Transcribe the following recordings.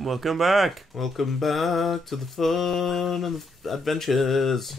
Welcome back, Welcome back to the fun and the adventures.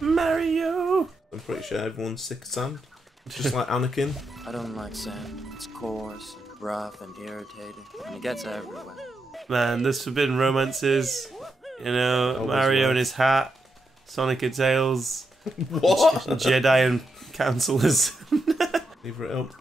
Mario. I'm pretty sure everyone's sick of sand. Just like Anakin. I don't like sand. It's coarse, rough, and irritating, and it gets everywhere. Man, this Forbidden Romances, you know, oh, Always Mario was. and his hat, Sonic and Tails, What? Jedi and counselors. Leave it up.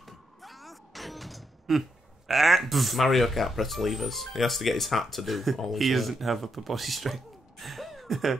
Ah, pff. Mario Kart press levers. He has to get his hat to do all his he work. doesn't have upper body strength.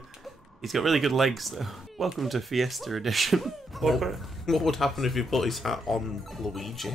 He's got really good legs though. Welcome to Fiesta Edition. What, what would happen if you put his hat on Luigi?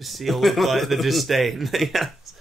Just see all of like the disdain that he has.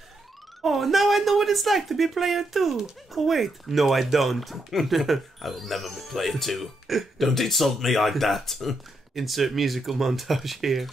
Oh, now I know what it's like to be player two. Oh wait, no, I don't. I will never be player two. Don't insult me like that. Insert musical montage here.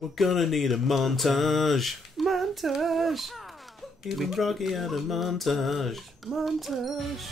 We're gonna need a montage. Montage, Even Rocky had a montage. montage.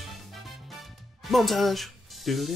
Montage. There's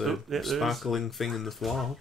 a Oh, yeah, there is. sparkling thing in the floor.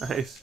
Nice.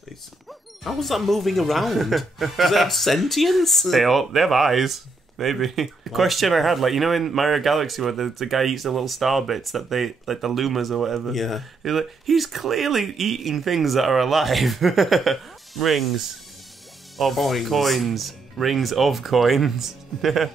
How was that moving around? Does it have sentience? They all they have eyes. Maybe. The question I had, like you know, in Mario Galaxy, where the, the guy eats the little star bits that they like the Lumas or whatever. Yeah. He's like, he's clearly eating things that are alive. Rings of Coins. coins. Rings of coins.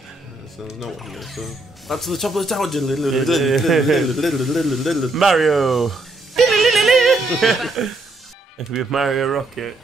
So no one here. So that's the top of the tower. Mario. we have Mario Rocket.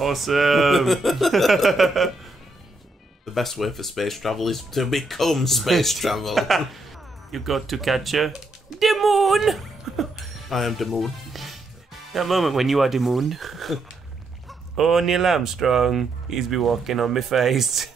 Awesome. The best way for space travel is to become space travel. you got to catch a the moon. I am the moon. That moment when you are the moon. oh, Neil Armstrong, he's be walking on my face.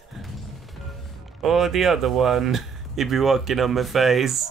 Oh, the other one, he'd be walking on my face.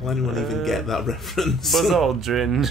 Will anyone even get that reference? Buzz Aldrin.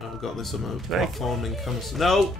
I've got this on my Like- platforming console. No!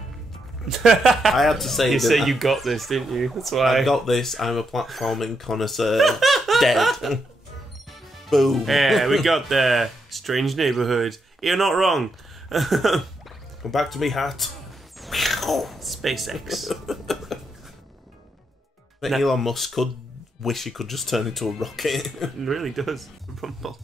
I had to say you said you got this, didn't you? That's why. I got this. I'm a platforming connoisseur. Dead. Boom. Yeah, we got there. Strange neighborhood. You're not wrong. Come back to me, hat. SpaceX. But Nah. Elon Musk could wish he could just turn into a rocket. It really does. Rumble.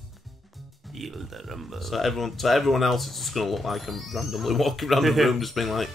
Feel the rumble. so everyone, so everyone else is just going to look like I'm randomly walking around the room, just being like,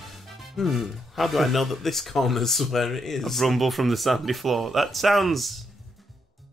"Hmm, how do I know that this corner's where it is?" A rumble from the sandy floor. That sounds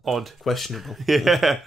odd. Questionable. Yeah.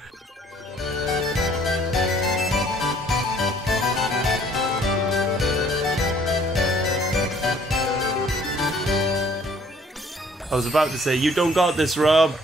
I was about to say, you don't got this, Rob.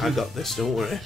I got this. Don't worry.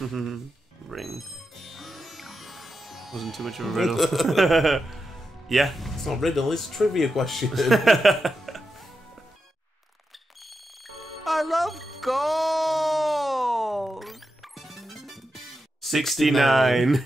Ring. Wasn't too much of a riddle. Yeah. It's not riddle. It's a trivia question. I love gold! 69.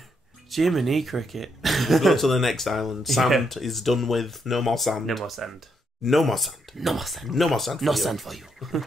Jiminy Cricket. we'll go to the next island. Sand is done with. No more sand. No more sand. No more sand. No more sand. No more sand. for No you. sand for you.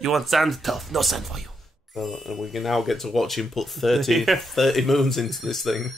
you want sand? Tough. No sand for you. So, and we can now get to watch him put 30, 30 moons into this thing.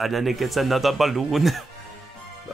And then it gets another balloon.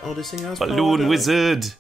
Oh, this thing has balloon powder. wizard.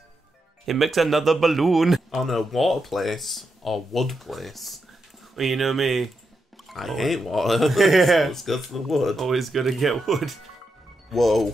He makes another balloon. On a water place or wood place. Well, you know me. I oh. hate water. Yeah. Let's go to the wood. Always gonna get wood. Whoa.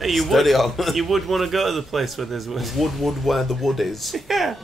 Hey, you Steady would. on. You would want to go to the place where there's wood. wood, wood, where the wood is. Yeah.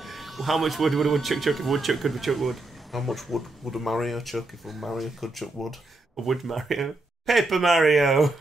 How much wood would a woodchuck chuck if a woodchuck could chuck wood? How much wood would a Mario chuck if a Mario could chuck wood? A wood Mario. Paper Mario.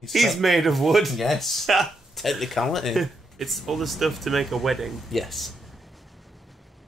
He's tech- made of wood. Yes. Technicality. it's all the stuff to make a wedding. yes.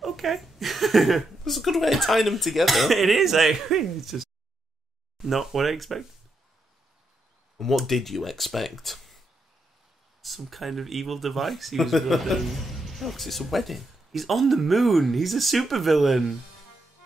Okay. That's a good way of tying them together. it is, I eh? agree. It's just not what I expect. and what did you expect? Some kind of evil device he was building. No, because it's a wedding. He's on the moon. He's a supervillain.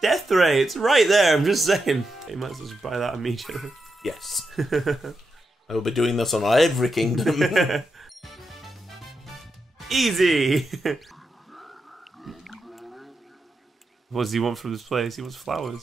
Death Ray, it's right there. I'm just saying. You might as well just buy that immediately. Yes. I will be doing this on every kingdom. Easy. What does he want from this place? He wants flowers.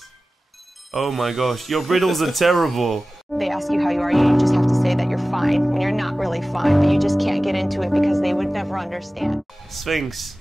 Oh my gosh, your riddles are terrible. They ask you how you are, you just have to say that you're fine when you're not really fine, but you just can't get into it because they would never understand. Sphinx.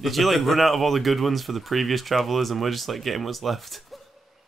Did you like run out of all the good ones for the previous travelers and we're just like getting what's left?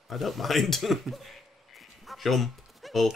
I don't mind. Jump up.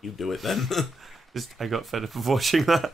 You do it then. Just I got fed up of watching that.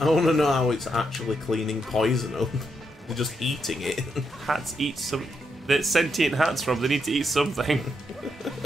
I want to know how it's actually cleaning poison up. They're just eating it. Hats eat some. They're sentient hats, Rob. They need to eat something.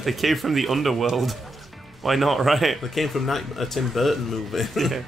they came from the underworld. Why not, right? They came from a Tim Burton movie. Yeah.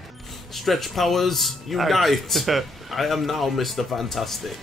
Stretch powers, unite! I am now Mr. Fantastic.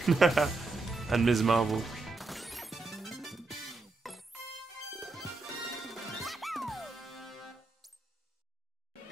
and Ms. Marvel.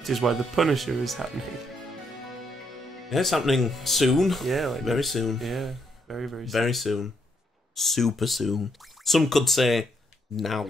Which is why the Punisher is happening. Yeah, it's happening soon. Yeah, like Very soon. Yeah, very very. soon. Very soon. Super soon. Some could say now.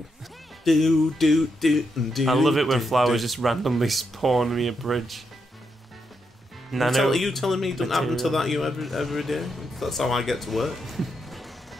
Do do do mm, do. I love it when do, flowers do. just randomly spawn me a bridge. You Nano. tell- Are you telling me it doesn't happen to that you every every day? That's how I get to work.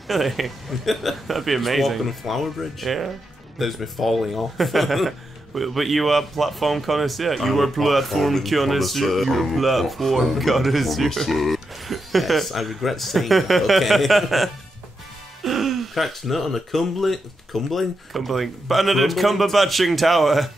Really? That'd be Just walk on a amazing. flower bridge. Yeah. There's me falling off. But but you are platform connoisseur. You I'm are platform platform connoisseur. connoisseur. You are platform connoisseur. yes, I regret saying that. Okay. Cracks nut on a cumbling, cumbling. Cumbling. Benedict Crumbling. Cumberbatching Tower.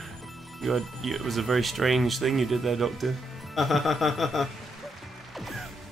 you had. You, it was a very strange thing you did there, Doctor.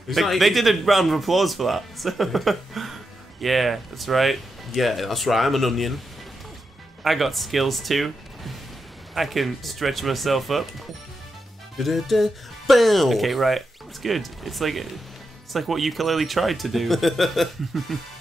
They, not they did a round of applause for that. so- yeah, that's right. Yeah, that's right. I'm an onion. I got skills too. I can stretch myself up. Okay, right. It's good. It's like it's like what Yooka-Laylee tried to do.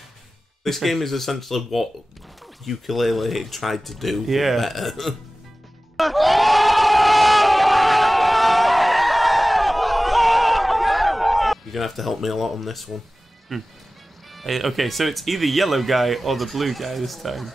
This game is essentially what Yooka-Laylee tried to do. Yeah. You're gonna have to help me a lot on this one. Eh, okay, so it's either yellow guy or the blue guy this time.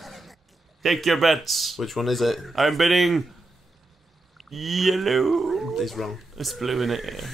Take your bets. Which one is it? I'm betting yellow. It's wrong. It's blue in it. Yeah.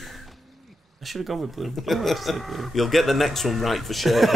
I should have gone with blue. I wanted to say blue. You'll get the next one right for sure.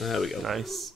There we go. Nice.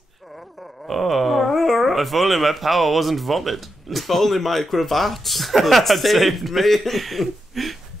Oh, if only my power wasn't vomit. If only my cravat had saved me.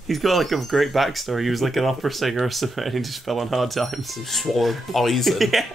He's got like a great backstory. He was like an opera singer or something, and he just fell on hard times. Swallowed poison. Yeah.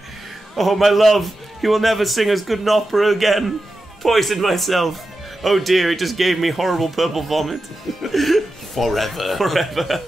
Oh, my love, he will never sing as good an opera again. Poisoned myself. Oh dear, it just gave me horrible purple vomit. Forever. Forever.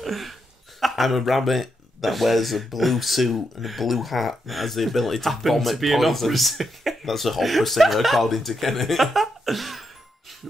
I'm a rabbit that wears a blue suit and a blue hat that has the ability to Happened vomit to be an opera singer. That's a opera singer according to Kenny.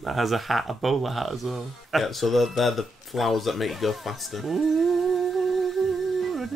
That has a hat, a bowler hat as well. yeah, so they're, they're the flowers that make you go faster. Ooh.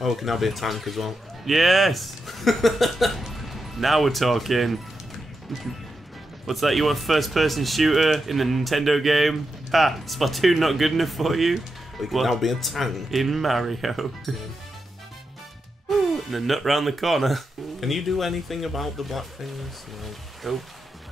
Oh, it can now be a tank as well. Yes. now we're talking. What's that? You want first-person shooter in a Nintendo game? Ha! Splatoon not good enough for you It can Well- now be a tank. in Mario. And the nut round the corner. Can you do anything about the black things? Oh,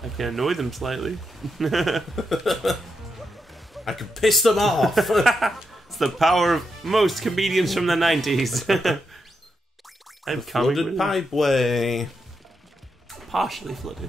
I can annoy them slightly. I can piss them off. It's the power of most comedians from the 90s. I'm coming Flooded pipeway. partially flooded.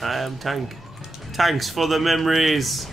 I am tank. Tanks for the memories.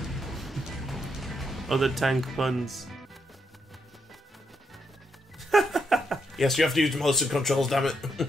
Other tank puns. Yes, you have to use motion controls, damn it.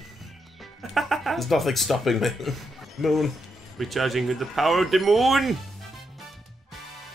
There's nothing stopping me. Moon. Recharging with the power of the moon.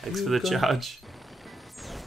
Thanks for the go. charge.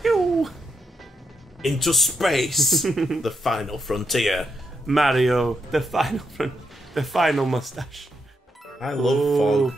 Pew! Into space. the final frontier. Mario, the final front, the final mustache. I love Oh. fog.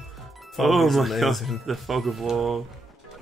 Fog oh is my amazing. god, the fog of war.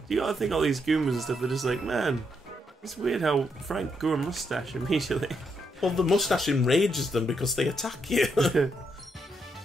You gotta think all these Goombas and stuff are just like, man, it's weird how Frank grew a mustache immediately. Well, the mustache enrages them because they attack you.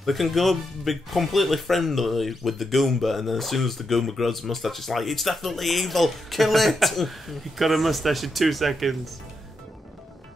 they can go be completely friendly with the Goomba, and then as soon as the Goomba grows a mustache, it's like, it's definitely evil, kill it! he got a mustache in two seconds.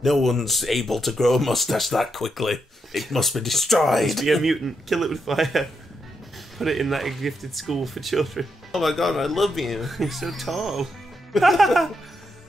No one's able to grow a mustache that quickly. It must be destroyed. Be a mutant, kill it with fire. Put it in that gifted school for children. Oh my god, I love you. You're so tall.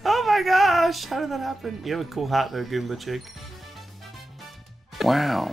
Oh my gosh, how did that happen? You have a cool hat though, Goomba chick. Wow.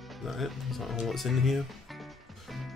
Is that it? Is that all that's in here?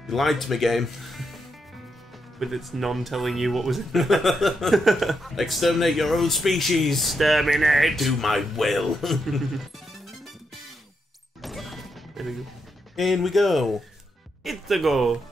You lied to me, game. With its non-telling you what was in there. Exterminate your own species. Exterminate! Do my will. There we go. in we go. It's the go.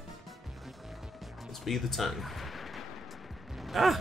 Let's be the tank. Ah,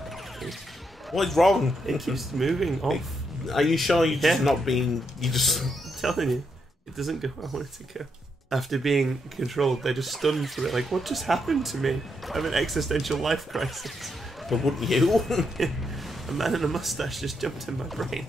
What is wrong? it keeps moving off. Are you sure you're just Yeah. not being. You just. I'm telling you, it doesn't go where I want it to go. After being controlled, they're just stunned for it. Like, what just happened to me? I have an existential life crisis. But wouldn't you? A man in a mustache just jumped in my brain.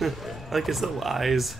Like his little eyes.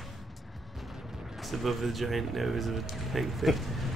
It's above the giant nose of a pink thing.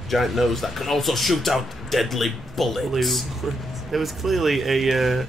Giant nose that can also shoot out deadly bullets. Blue. There was clearly a, uh,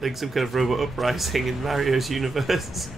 like some kind of robot uprising in Mario's universe.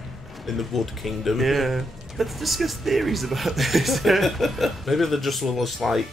In the Wood Kingdom. Yeah. Let's discuss theories about this. Maybe they're just were just like.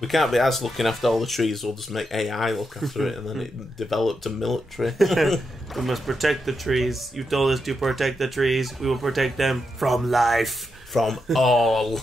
We can't be as looking after all the trees, we'll just make AI look after it, and then it developed a military. we must protect the trees. You told us to protect the trees. We will protect them from life. From all.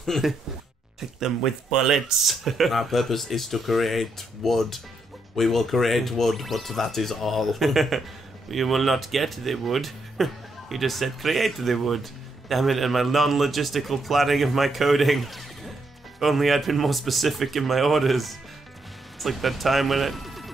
Take them with bullets. Our purpose is to create wood. We will create wood, but that is all. you will not get the wood. you just said create the wood. Damn it, and my non logistical planning of my coding. If only I'd been more specific in my orders. It's like that time when I,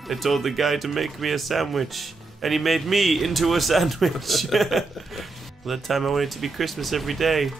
I told the guy to make me a sandwich, and he made me into a sandwich. that time I wanted to be Christmas every day,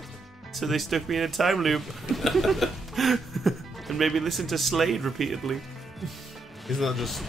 so they stuck me in a time loop. and made me listen to Slade repeatedly. Isn't that just.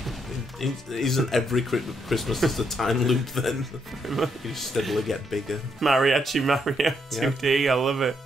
Isn't every Christmas just a time loop then? you steadily get bigger. Mariachi Mario 2D, I love it.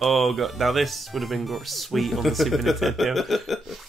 Oh god, now this would have been sweet on the Super Nintendo.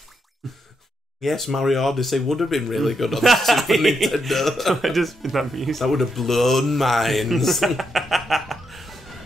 Yes, Mario Odyssey would have been really good on the Super Nintendo. I just been amused. That would have blown minds.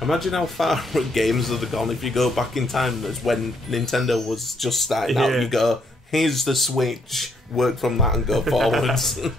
Imagine how far games have gone if you go back in time as when Nintendo was just starting out. Yeah. You go, here's the Switch, work from that and go forwards.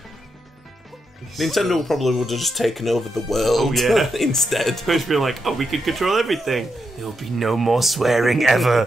Nintendo probably would have just taken over the world Oh, yeah. instead. Which be like, oh, we could control everything. There'll be no more swearing ever.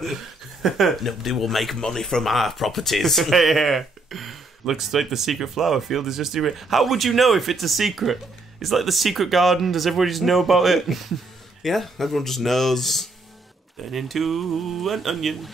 Nobody will make money from our properties. yeah. Looks like the secret flower field is just doing. How would you know if it's a secret? It's like the secret garden. Does everybody just know about it? yeah, everyone just knows. Turn into an onion,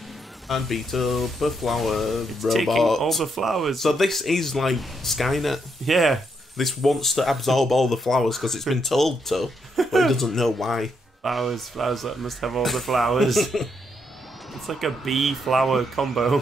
And beat up a flower taking robot. all the flowers. So this is like Skynet. yeah, This wants to absorb all the flowers because it's been told to, but it doesn't know why. flowers, flowers that must have all the flowers. it's like a bee flower combo.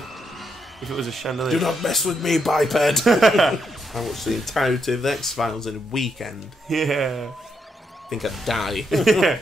If it was a chandelier. Do not mess with me, biped. I watched the entirety of the X Files in a weekend. Yeah. I think I'd die. yeah.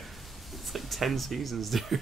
It's like 10 seasons, dude.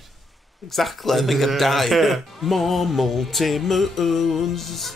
Exactly, I think I'd die. More multi moons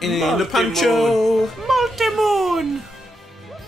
in a Multi-moon. poncho. Multi-moon!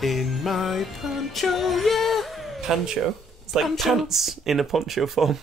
In my poncho, yeah. Pancho. It's like Pancho. pants in a poncho form.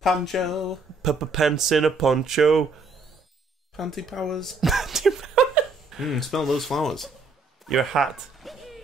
Poncho. Papa pants in a poncho. Panty powers. Mm, smell those flowers. Your hat.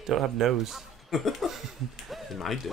Don't have nose. It might do.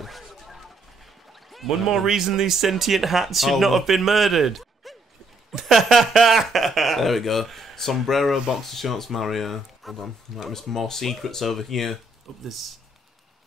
One more uh-huh. reason these sentient hats should Oh. not have been murdered. There we go. Sombrero, boxer shorts, Mario. Hold on, might miss more secrets over here. Up this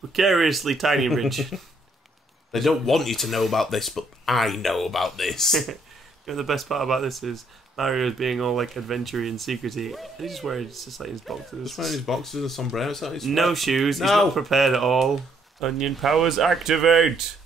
precariously tiny ridge. They don't want you to know about this, but I know about this. You know, the best part about this is Mario's being all like adventure and secrety. And he's just wearing just like his boxers. Just wearing his boxers and sombrero. So he's No shoes. He's No. not prepared at all. Onion powers activate.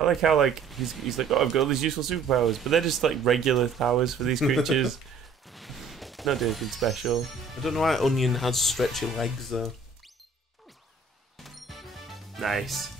I like how like he's he's like, oh, I've got all these useful superpowers, but they're just like regular powers for these creatures. not doing anything special. I don't know why Onion has stretchy legs though. Nice.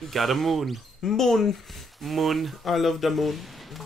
You got a moon. Moon. Moon. I love the moon.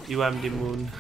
You am the moon.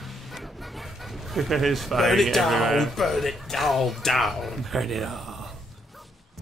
it's Burn firing it down. Burn it all down. Burn it all.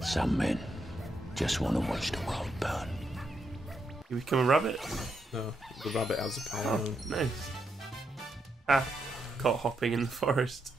Some men just want to watch the world burn. You become a rabbit. No, the rabbit has a power. Oh, nice. Ah, caught hopping in the forest.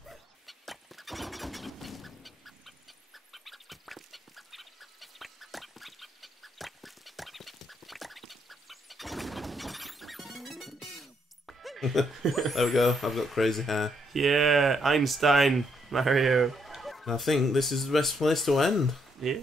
There we go. I've got crazy hair. Yeah, Einstein, Mario. I think this is the best place to end. Yeah.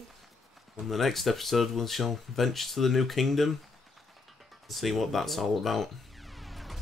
On the next episode, we shall venture to the new kingdom. See what that's all about.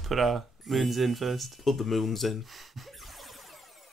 Put our moons in first. Put the moons in.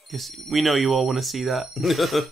Because we know you all want to see that.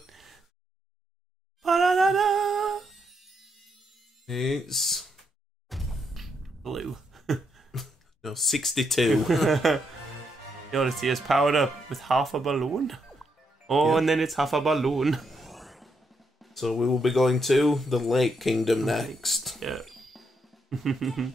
It's Blue. no sixty-two. You want to see us powered up with half a balloon? Oh, Yeah. and then it's half a balloon. so we will be going to the Lake Kingdom next. Yeah.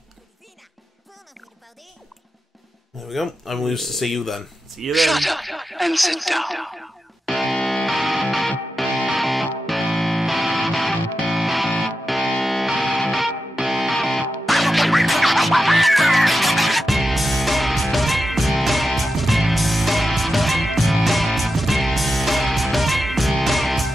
There we go. I'm we'll see you then. See you then. Shut up and sit down.